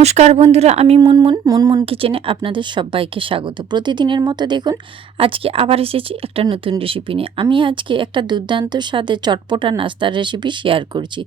নমস্কার বন্ধুরা, আমি মুনমুন। মুনমুন কিচেনে আপনাদের সবাইকে স্বাগত। প্রতিদিনের মতো দেখুন, আজকে আবার এসেছি একটা নতুন রেসিপি নিয়ে। আমি আজকে একটা দুর্দান্ত স্বাদে চটপটা নাস্তার রেসিপি শেয়ার করছি।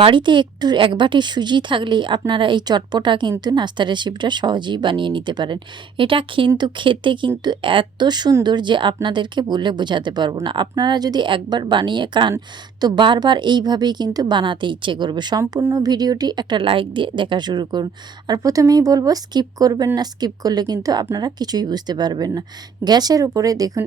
বাড়িতে একটু এক বাটি সুজি থাকলেই আপনারা এই চটপটা কিন্তু নাস্তা রেসিপিটা সহজেই বানিয়ে নিতে পারেন। এটা কিন্তু খেতে কিন্তু এত সুন্দর যে আপনাদেরকে বলে বোঝাতে পারব না। আপনারা যদি একবার বানিয়ে খান, তো বারবার এইভাবেই কিন্তু বানাতে ইচ্ছে করবে। সম্পূর্ণ ভিডিওটি একটা লাইক দিয়ে দেখা শুরু করুন। আর প্রথমেই বলব স্কিপ করবেন না স্কিপ করলে কিন্তু আপনারা কিছুই বুঝতে পারবেন না। গ্যাসের উপরে দেখুন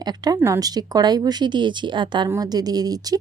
একটা ননস্টিক কড়াই বসিয়ে দিয়েছি, আর তার মধ্যে দিয়ে দিচ্ছি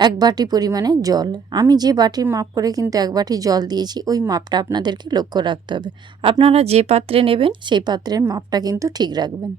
এক বাটি পরিমাণে জল। আমি যে বাটির মাপ করে কিন্তু এক বাটি জল দিয়েছি, ওই মাপটা আপনাদেরকে লক্ষ্য রাখতে হবে। আপনারা যে পাত্রে নেবেন, সেই পাত্রের মাপটা কিন্তু ঠিক রাখবেন।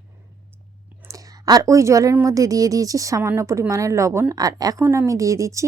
আর ওই জলের মধ্যে দিয়ে দিয়েছি সামান্য পরিমাণের লবণ। আর এখন আমি দিয়ে দিচ্ছি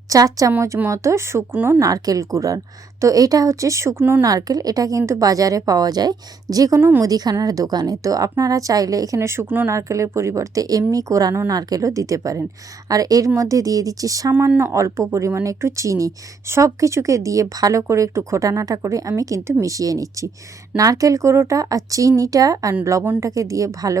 চার চামচ মতো শুকনো নারকেল কুড়ান। তো এটা হচ্ছে শুকনো নারকেল, এটা কিন্তু বাজারে পাওয়া যায় যে কোনো মুদিখানার দোকানে। তো আপনারা চাইলে এখানে শুকনো নারকেলের পরিবর্তে এমনি কোরানো নারকেলও দিতে পারেন। আর এর মধ্যে দিয়ে দিচ্ছি সামান্য অল্প পরিমাণে একটু চিনি। সব কিছুকে দিয়ে ভালো করে একটু খোটানাটা করে আমি কিন্তু মিশিয়ে নিচ্ছি। নারকেল কোড়োটা আর চিনিটা আর লবণটাকে দিয়ে ভালো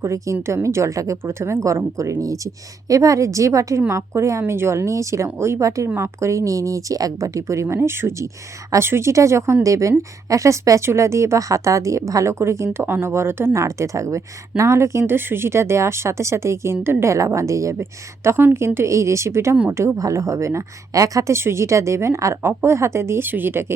করে কিন্তু আমি জলটাকে প্রথমে গরম করে নিয়েছি। এবারে যে বাটির মাপ করে আমি জল নিয়েছিলাম, ওই বাটির মাপ করেই নিয়ে নিয়েছি এক বাটি পরিমাণে সুজি। আর সুজিটা যখন দেবেন, একটা স্প্যাচুলা দিয়ে বা হাতা দিয়ে ভালো করে কিন্তু অনবরত নাড়তে থাকবে। না হলে কিন্তু সুজিটা দেওয়ার সাথে সাথেই কিন্তু ডেলা বাঁধে যাবে। তখন কিন্তু এই রেসিপিটা মোটেও ভালো হবে না। এক হাতে সুজিটা দেবেন আর অপর হাতে দিয়ে সুজিটাকে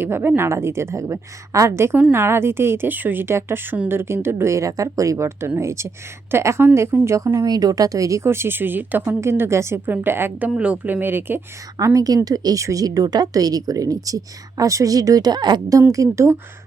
এইভাবে নাড়া দিতে থাকবেন। আর দেখুন, নাড়া দিতে দিতে সুজিটা একটা সুন্দর কিন্তু ডোয়ের আকার পরিবর্তন হয়েছে। তো এখন দেখুন, যখন আমি এই ডোটা তৈরি করছি সুজির, তখন কিন্তু গ্যাসের ফ্লেমটা একদম লো ফ্লেমে রেখে আমি কিন্তু এই সুজির ডোটা তৈরি করে নিচ্ছি। আর সুজির দইটা একদম কিন্তু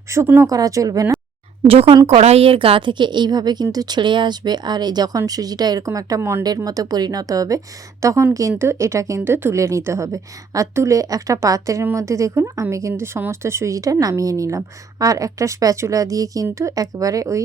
শুকনো করা চলবে না। যখন কড়াইয়ের গা থেকে এইভাবে কিন্তু ছেড়ে আসবে আর যখন সুজিটা এরকম একটা মন্ডের মতো পরিণত হবে, তখন কিন্তু এটা কিন্তু তুলে নিতে হবে। আর তুলে একটা পাত্রের মধ্যে দেখুন, আমি কিন্তু সমস্ত সুজিটা নামিয়ে নিলাম। আর একটা স্প্যাচুলা দিয়ে কিন্তু একবারে ওই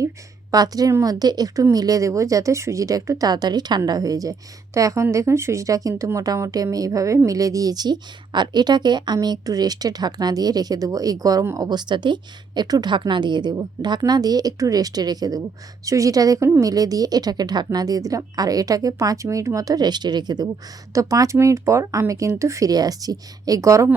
পাত্রের মধ্যে একটু মিলে দেব যাতে সুজিটা একটু তাড়াতাড়ি ঠান্ডা হয়ে যায়। তো এখন দেখুন সুজিটা কিন্তু মোটামুটি আমি এইভাবে মিলে দিয়েছি। আর এটাকে আমি একটু রেস্টে ঢাকনা দিয়ে রেখে দেবো। এই গরম অবস্থাতেই একটু ঢাকনা দিয়ে দেব। ঢাকনা দিয়ে একটু রেস্টে রেখে দেবো। সুজিটা দেখুন মিলে দিয়ে এটাকে ঢাকনা দিয়ে দিলাম। আর এটাকে পাঁচ মিনিট মতো রেস্টে রেখে দেবো। তো পাঁচ মিনিট পর আমি কিন্তু ফিরে আসছি। এই গরম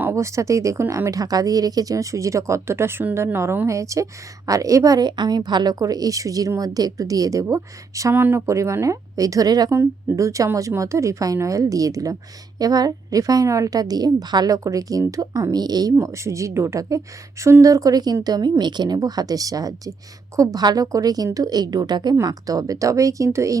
অবস্থাতেই দেখুন আমি ঢাকা দিয়ে রেখেছিলাম। সুজিটা কতটা সুন্দর নরম হয়েছে। আর এবারে আমি ভালো করে এই সুজি মধ্যে একটু দিয়ে দেব। সামান্য পরিমাণে ওই ধরে রাখুন দু চামচ মতো রিফাইন অয়েল দিয়ে দিলাম। এবার রিফাইন অয়েলটা দিয়ে ভালো করে কিন্তু আমি এই সুজির ডোটাকে সুন্দর করে কিন্তু আমি মেখে নেব হাতের সাহায্যে। খুব ভালো করে কিন্তু এই ডোটাকে মাখতে হবে। তবেই কিন্তু এই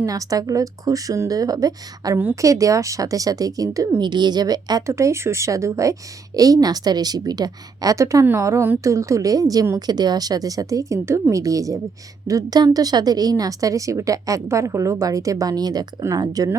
নাস্তাগুলো খুব সুন্দর হবে আর মুখে দেওয়ার সাথে সাথে কিন্তু মিলিয়ে যাবে। এতটাই সুস্বাদু হয় এই নাস্তা রেসিপিটা। এতটা নরম তুলতুলে যে মুখে দেওয়ার সাথে সাথেই কিন্তু মিলিয়ে যাবে। দুর্দান্ত স্বাদের এই নাস্তা রেসিপিটা একবার হলেও বাড়িতে বানিয়ে দেখানোর জন্য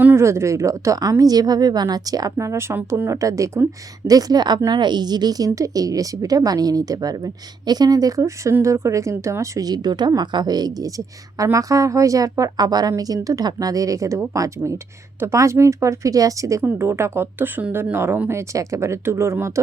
অনুরোধ রইল। তো আমি যেভাবে বানাচ্ছি, আপনারা সম্পূর্ণটা দেখুন। দেখলে আপনারা ইজিলি কিন্তু এই রেসিপিটা বানিয়ে নিতে পারবেন। এখানে দেখুন, সুন্দর করে কিন্তু আমার সুজির ডোটা মাখা হয়ে গিয়েছে। আর মাখা হয়ে যাওয়ার পর আবার আমি কিন্তু ঢাকনা দিয়ে রেখে দেবো পাঁচ মিনিট। তো পাঁচ মিনিট পর ফিরে আসছি, দেখুন ডোটা কত সুন্দর নরম হয়েছে, একেবারে তুলোর মতো।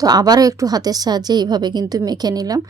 তো আবারও একটু হাতের সাহায্যে এইভাবে কিন্তু মেখে নিলাম।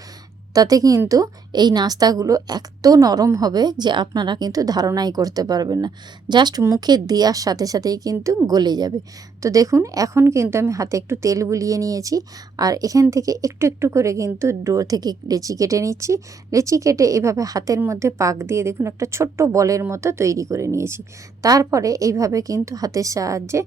তাতে কিন্তু এই নাস্তাগুলো এত নরম হবে যে আপনারা কিন্তু ধারণাই করতে পারবেন না। জাস্ট মুখে দেওয়ার সাথে সাথেই কিন্তু গলে যাবে। তো দেখুন, এখন কিন্তু আমি হাতে একটু তেল বুলিয়ে নিয়েছি আর এখান থেকে একটু একটু করে কিন্তু ডোর থেকে লেচি কেটে নিচ্ছি। লেচি কেটে এভাবে হাতের মধ্যে পাক দিয়ে দেখুন একটা ছোট্ট বলের মতো তৈরি করে নিয়েছি। তারপরে এইভাবে কিন্তু হাতের সাহায্যে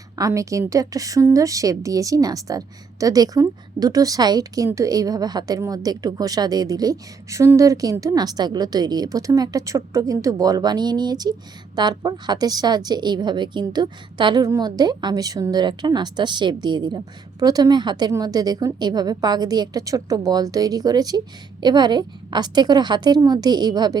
আমি কিন্তু একটা সুন্দর শেপ দিয়েছি নাস্তার। তো দেখুন, দুটো সাইড কিন্তু এইভাবে হাতের মধ্যে একটু ঘষা দিয়ে দিলেই সুন্দর কিন্তু নাস্তাগুলো তৈরি হয়। প্রথমে একটা ছোট্ট কিন্তু বল বানিয়ে নিয়েছি, তারপর হাতের সাহায্যে এইভাবে কিন্তু তালুর মধ্যে আমি সুন্দর একটা নাস্তার শেপ দিয়ে দিলাম। প্রথমে হাতের মধ্যে দেখুন, এইভাবে পাক দিয়ে একটা ছোট্ট বল তৈরি করেছি। এবারে আস্তে করে হাতের মধ্যে এইভাবে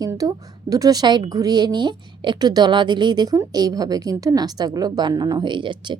কিন্তু দুটো সাইড ঘুরিয়ে নিয়ে একটু দলা দিলেই দেখুন, এইভাবে কিন্তু নাস্তাগুলো বানানো হয়ে যাচ্ছে।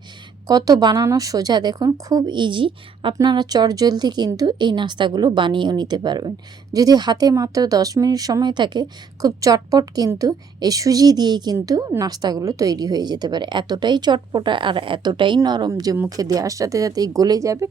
কত বানানো সোজা দেখুন, খুব ইজি আপনারা চট জলদি কিন্তু এই নাস্তাগুলো বানিয়েও নিতে পারবেন। যদি হাতে মাত্র দশ মিনিট সময় থাকে, খুব চটপট কিন্তু এই সুজি দিয়েই কিন্তু নাস্তাগুলো তৈরি হয়ে যেতে পারে। এতটাই চটপটা আর এতটাই নরম যে মুখে দেওয়ার সাথে সাথেই গলে যাবে।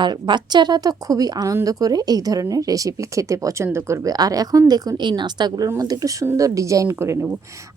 আর বাচ্চারা তো খুবই আনন্দ করে এই ধরনের রেসিপি খেতে পছন্দ করবে। আর এখন দেখুন, এই নাস্তাগুলোর মধ্যে একটু সুন্দর ডিজাইন করে নেব।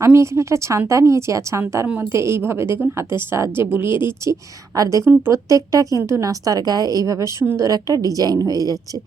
আমি এখানে একটা ছান্তা নিয়েছি, আর ছান্তার মধ্যে এইভাবে দেখুন, হাতের সাহায্যে বুলিয়ে দিচ্ছি। আর দেখুন, প্রত্যেকটা কিন্তু নাস্তার গায়ে এইভাবে সুন্দর একটা ডিজাইন হয়ে যাচ্ছে।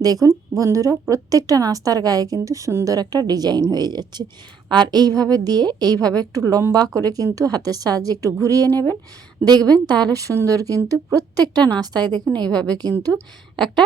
দেখুন, বন্ধুরা, প্রত্যেকটা নাস্তার গায়ে কিন্তু সুন্দর একটা ডিজাইন হয়ে যাচ্ছে। আর এইভাবে দিয়ে, এইভাবে একটু লম্বা করে কিন্তু হাতের সাহায্যে একটু ঘুরিয়ে নেবেন। দেখবেন, তাহলে সুন্দর কিন্তু প্রত্যেকটা নাস্তায় দেখুন, এইভাবে কিন্তু একটা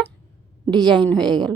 ডিজাইন হয়ে গেল।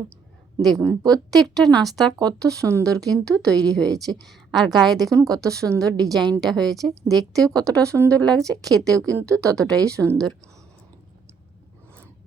দেখুন, প্রত্যেকটা নাস্তা কত সুন্দর কিন্তু তৈরি হয়েছে। আর গায়ে দেখুন কত সুন্দর ডিজাইনটা হয়েছে। দেখতেও কতটা সুন্দর লাগছে, খেতেও কিন্তু ততটাই সুন্দর।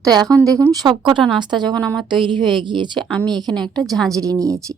তো এখন দেখুন সব কটা নাস্তা যখন আমার তৈরি হয়ে গিয়েছে, আমি এখানে একটা ঝাঁঝরি নিয়েছি।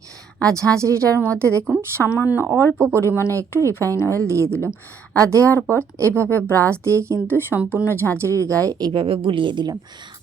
আর ঝাঁঝরিটার মধ্যে দেখুন সামান্য অল্প পরিমাণে একটু রিফাইন অয়েল দিয়ে দিলাম। আর দেওয়ার পর এইভাবে ব্রাশ দিয়ে কিন্তু সম্পূর্ণ ঝাঁঝরির গায়ে এইভাবে বুলিয়ে দিলাম।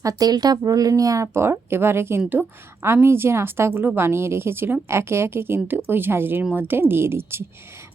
আর তেলটা প্রলে নেওয়ার পর এবারে কিন্তু আমি যে নাস্তাগুলো বানিয়ে রেখেছিলাম, একে একে কিন্তু ওই ঝাঁঝরির মধ্যে দিয়ে দিচ্ছি।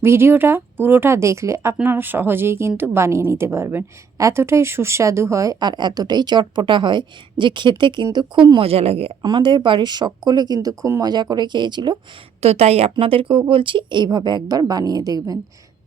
ভিডিওটা পুরোটা দেখলে আপনারা সহজেই কিন্তু বানিয়ে নিতে পারবেন। এতটাই সুস্বাদু হয় আর এতটাই চটপটা হয় যে খেতে কিন্তু খুব মজা লাগে। আমাদের বাড়ির সকলে কিন্তু খুব মজা করে খেয়েছিল, তো তাই আপনাদেরকেও বলছি এইভাবে একবার বানিয়ে দেখবেন।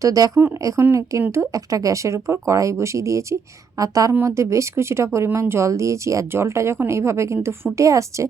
তো দেখুন, এখন কিন্তু একটা গ্যাসের উপর কড়াই বসিয়ে দিয়েছি। আর তার মধ্যে বেশ কিছুটা পরিমাণ জল দিয়েছি। আর জলটা যখন এইভাবে কিন্তু ফুটে আসছে,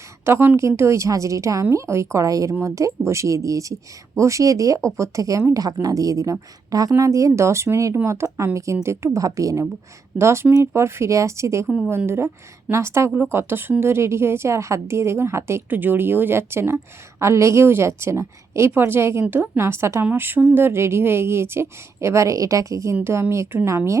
তখন কিন্তু ওই ঝাঁঝরিটা আমি ওই কড়াইয়ের মধ্যে বসিয়ে দিয়েছি। বসিয়ে দিয়ে ওপর থেকে আমি ঢাকনা দিয়ে দিলাম। ঢাকনা দিয়ে দশ মিনিট মতো আমি কিন্তু একটু ভাপিয়ে নেব। দশ মিনিট পর ফিরে আসছি, দেখুন বন্ধুরা, নাস্তাগুলো কত সুন্দর রেডি হয়েছে। আর হাত দিয়ে দেখুন, হাতে একটু জড়িয়েও যাচ্ছে না, আর লেগেও যাচ্ছে না। এই পর্যায়ে কিন্তু নাস্তাটা আমার সুন্দর রেডি হয়ে গিয়েছে। এবারে এটাকে কিন্তু আমি একটু নামিয়ে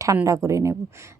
ঠান্ডা করে নেব।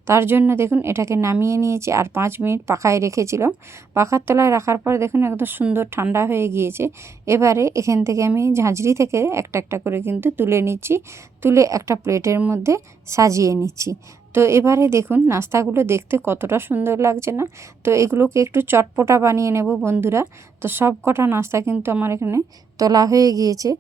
তার জন্য দেখুন, এটাকে নামিয়ে নিয়েছি আর পাঁচ মিনিট পাখায় রেখেছিলাম। পাখার তলায় রাখার পর দেখুন, একদম সুন্দর ঠান্ডা হয়ে গিয়েছে। এবারে এখান থেকে আমি ঝাঁঝরি থেকে একটা একটা করে কিন্তু তুলে নিচ্ছি। তুলে একটা প্লেটের মধ্যে সাজিয়ে নিচ্ছি। তো এবারে দেখুন, নাস্তাগুলো দেখতে কতটা সুন্দর লাগছে না? তো এগুলোকে একটু চটপটা বানিয়ে নেব বন্ধুরা। তো সব কটা নাস্তা কিন্তু আমার এখানে তোলা হয়ে গিয়েছে।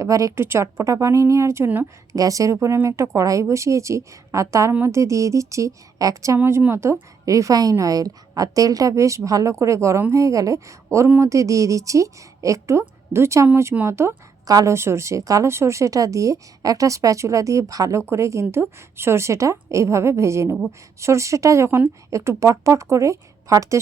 এবার একটু চটপটা বানিয়ে নেওয়ার জন্য গ্যাসের উপরে আমি একটা কড়াই বসিয়েছি আর তার মধ্যে দিয়ে দিচ্ছি এক চামচ মতো রিফাইন অয়েল। আর তেলটা বেশ ভালো করে গরম হয়ে গেলে ওর মধ্যে দিয়ে দিচ্ছি একটু দু চামচ মতো কালো সর্ষে। কালো সর্ষেটা দিয়ে একটা স্প্যাচুলা দিয়ে ভালো করে কিন্তু সর্ষেটা এইভাবে ভেজে নেব। সর্ষেটা যখন একটু পটপট করে ফাটতে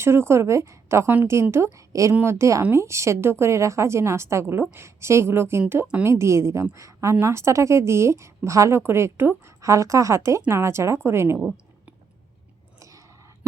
শুরু করবে, তখন কিন্তু এর মধ্যে আমি সেদ্ধ করে রাখা যে নাস্তাগুলো, সেইগুলো কিন্তু আমি দিয়ে দিলাম। আর নাস্তাটাকে দিয়ে ভালো করে একটু হালকা হাতে নাড়াচাড়া করে নেব।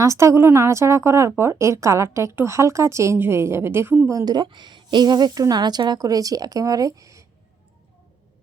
নাস্তাগুলো নাড়াচাড়া করার পর এর কালারটা একটু হালকা চেঞ্জ হয়ে যাবে। দেখুন বন্ধুরা, এইভাবে একটু নাড়াচাড়া করেছি, একেবারে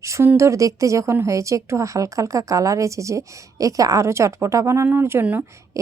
সুন্দর দেখতে যখন হয়েছে, একটু হালকা হালকা কালার এসেছে, একে আরও চটপটা বানানোর জন্য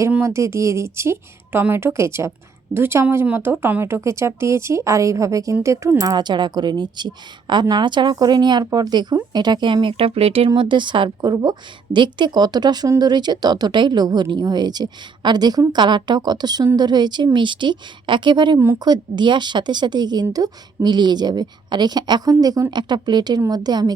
এর মধ্যে দিয়ে দিচ্ছি টমেটো কেচাপ। দু চামচ মতো টমেটো কেচাপ দিয়েছি আর এইভাবে কিন্তু একটু নাড়াচাড়া করে নিচ্ছি। আর নাড়াচাড়া করে নেওয়ার পর দেখুন, এটাকে আমি একটা প্লেটের মধ্যে সার্ভ করব। দেখতে কতটা সুন্দর হয়েছে, ততটাই লোভনীয় হয়েছে। আর দেখুন, কালারটাও কত সুন্দর হয়েছে, মিষ্টি একেবারে মুখ দেওয়ার সাথে সাথেই কিন্তু মিলিয়ে যাবে। আর এখন দেখুন, একটা প্লেটের মধ্যে আমি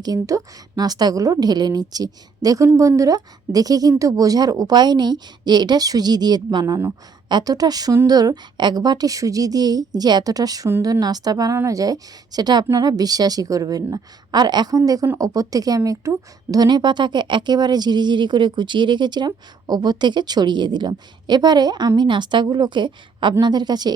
কিন্তু নাস্তাগুলো ঢেলে নিচ্ছি। দেখুন বন্ধুরা, দেখে কিন্তু বোঝার উপায় নেই যে এটা সুজি দিয়ে বানানো। এতটা সুন্দর এক বাটি সুজি দিয়েই যে এতটা সুন্দর নাস্তা বানানো যায়, সেটা আপনারা বিশ্বাসই করবেন না। আর এখন দেখুন, ওপর থেকে আমি একটু ধনে পাতাকে একেবারে ঝিরিঝিরি করে কুচিয়ে রেখেছিলাম, ওপর থেকে ছড়িয়ে দিলাম। এবারে আমি নাস্তাগুলোকে আপনাদের কাছে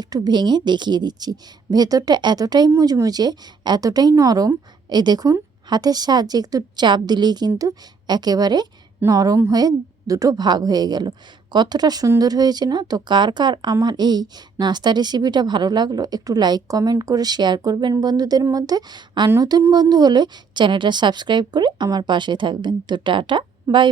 একটু ভেঙে দেখিয়ে দিচ্ছি। ভেতরটা এতটাই মুচমুচে এতটাই নরম এই দেখুন, হাতের সাহায্যে একটু চাপ দিলেই কিন্তু একেবারে নরম হয়ে দুটো ভাগ হয়ে গেল। কতটা সুন্দর হয়েছে না? তো কার কার আমার এই নাস্তা রেসিপিটা ভালো লাগল একটু লাইক কমেন্ট করে শেয়ার করবেন বন্ধুদের মধ্যে। আর নতুন বন্ধু হলে চ্যানেলটা সাবস্ক্রাইব করে আমার পাশে থাকবেন। তো টাটা বাই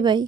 বাই